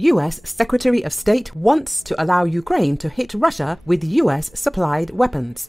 US Secretary of State wants to allow Ukraine to hit Russia with US supplied weapons.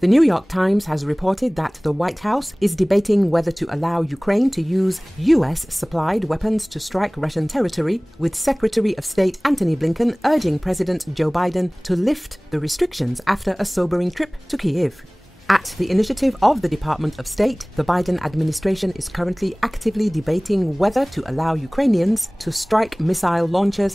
The New York Times has reported that the White House is debating whether to allow Ukraine to use US supplied weapons to strike Russian territory, with Secretary of State Antony Blinken urging President Joe Biden to lift the restrictions after a sobering trip to Kiev. At the initiative of the Department of State, the Biden administration is currently actively debating whether to allow Ukrainians to strike missile launchers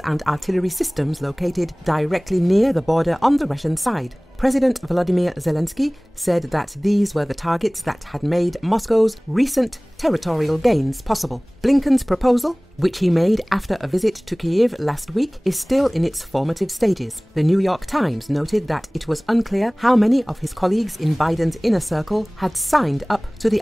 and artillery systems located directly near the border on the Russian side. President Volodymyr Zelensky said that these were the targets that had made Moscow's recent territorial gains possible. Blinken's proposal, which he made after a visit to Kiev last week, is still in its formative stages. The New York Times noted that it was unclear how many of his colleagues in Biden's inner circle had signed up to the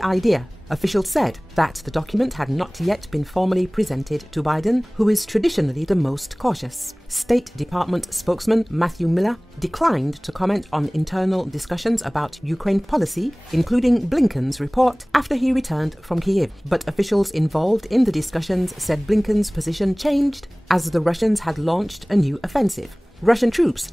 idea. Officials said that the document had not yet been formally presented to Biden, who is traditionally the most cautious. State Department spokesman Matthew Miller declined to comment on internal discussions about Ukraine policy, including Blinken's report, after he returned from Kiev. But officials involved in the discussions said Blinken's position changed as the Russians had launched a new offensive. Russian troops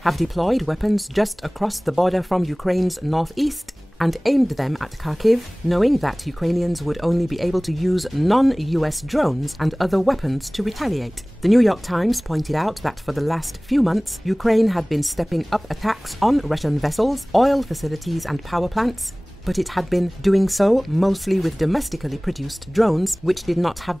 have deployed weapons just across the border from Ukraine's northeast and aimed them at Kharkiv, knowing that Ukrainians would only be able to use non US drones and other weapons to retaliate. The New York Times pointed out that for the last few months, Ukraine had been stepping up attacks on Russian vessels, oil facilities, and power plants. But it had been doing so mostly with domestically produced drones, which did not have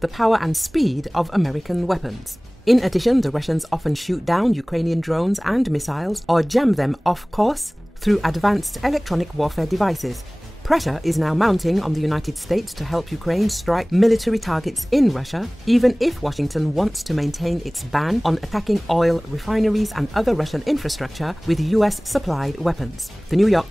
the power and speed of American weapons. In addition, the Russians often shoot down Ukrainian drones and missiles or jam them off course through advanced electronic warfare devices. Pressure is now mounting on the United States to help Ukraine strike military targets in Russia, even if Washington wants to maintain its ban on attacking oil refineries and other Russian infrastructure with US supplied weapons. The New York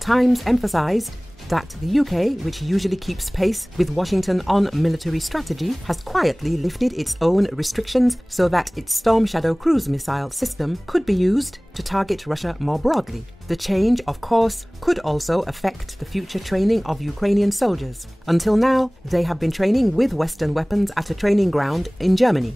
Times emphasized that the UK, which usually keeps pace with Washington on military strategy, has quietly lifted its own restrictions so that its Storm Shadow cruise missile system could be used to target Russia more broadly. The change, of course, could also affect the future training of Ukrainian soldiers. Until now, they have been training with Western weapons at a training ground in Germany.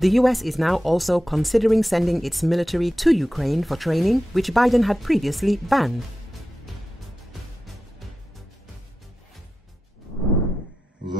The US is now also considering sending its military to Ukraine for training, which Biden had previously banned.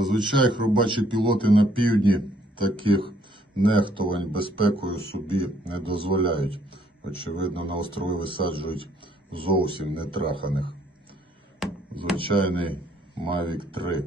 Зазвичай хробачі пілоти на півдні таких нехтувань безпекою собі не дозволяють. Очевидно, на острови висаджують зовсім нетраханих. Звичайний Mavic 3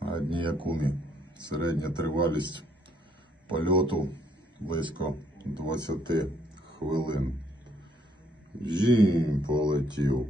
на одній акумі. Середня тривалість польоту близько 20 хвилин. Жім полетів.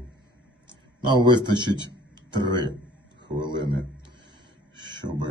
Нам вистачить 3 хвилини щоб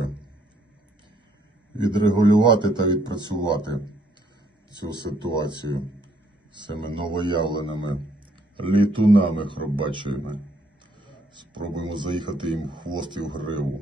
відрегулювати та відпрацювати цю ситуацію з цими новоявленими літунами хробачими. Спробуємо заїхати їм в хвост і в гриву.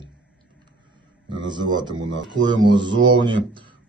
Не називатиму накоємо ззовні.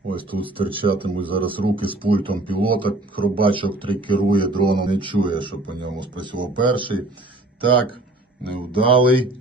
Ось тут стирчатимуть зараз руки з пультом пілота. Хробачок три керує дроном, не чує, що по ньому спрацював перший. Так, невдалий.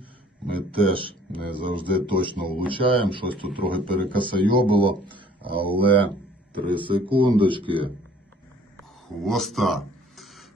Ми теж не завжди точно влучаємо. Щось тут трохи перекасайобило. Але три секундочки. Хвоста.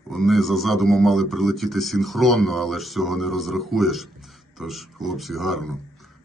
Вони за задумом мали прилетіти синхронно, але ж цього не розрахуєш. Тож, хлопці, гарно.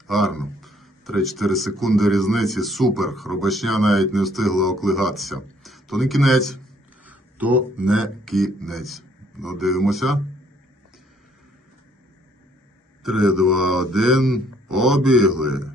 Гарно. 3-4 секунди різниці. Супер. Хробачня навіть не встигла оклигатися. То не кінець, то не кінець. Ну, дивимося. 3, 2, 1. Побігли.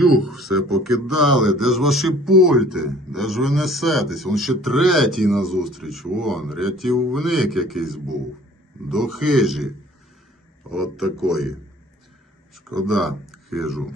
Юх, все покидали. Де ж ваші пульти? Де ж ви несетесь? Вон ще третій назустріч. Вон, рятівник якийсь був. До хижі. От такої. Шкода, хижу.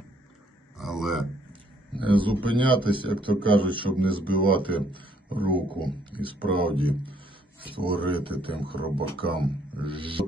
Але не зупинятись, як то кажуть, щоб не збивати руку. І справді створити тим хробакам.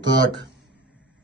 Так,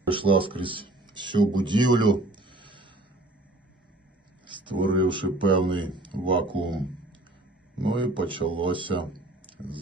прийшла скрізь всю будівлю, створивши певний вакуум. Ну і почалося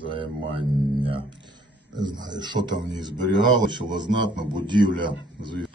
займання. Не знаю, що там в ній зберігало, чи знатно, будівля,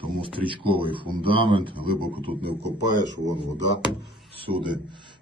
тому стрічковий фундамент, глибоко тут не вкопаєш, вон вода всюди,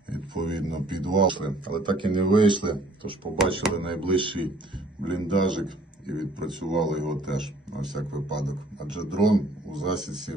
відповідно, підвал. Але так і не вийшли, тож побачили найближчий бліндажик і відпрацювали його теж на всяк випадок. Адже дрон у засідці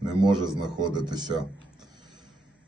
не може знаходитися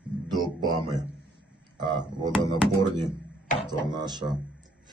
добами, а водонапорні то наша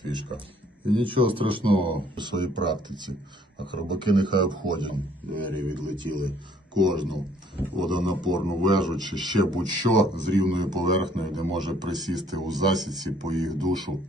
фішка. І нічого страшного у своїй практиці. А хробаки нехай обходять. Двері відлетіли кожну водонапорну вежу чи ще будь-що з рівною поверхнею, де може присісти у засідці по їх душу.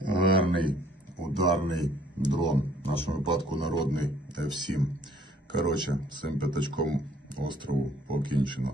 Гарний ударний дрон, в нашому випадку народний F7. Коротше, цим п'ятачком острову покінчено.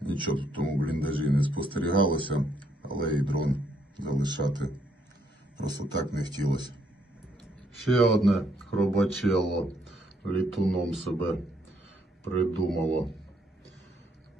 Нічого тут тому бліндажі не спостерігалося, але і дрон залишати просто так не хотілося. Ще одне хробачело літуном себе придумало.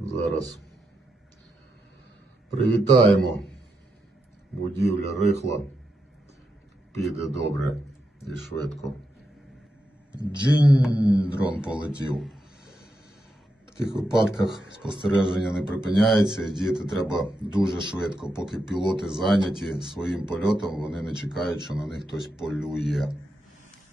Зараз привітаємо. Будівля рихла. Піде добре і швидко. Джинь, дрон полетів. В таких випадках спостереження не припиняється і діяти треба дуже швидко. Поки пілоти зайняті своїм польотом, вони не чекають, що на них хтось полює.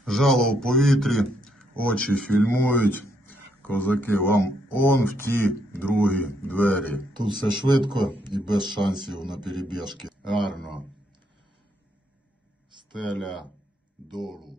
Жало у повітрі, очі фільмують. Козаки, вам он в ті другі двері. Тут все швидко і без шансів на перебіжки. Гарно. Стеля dolo.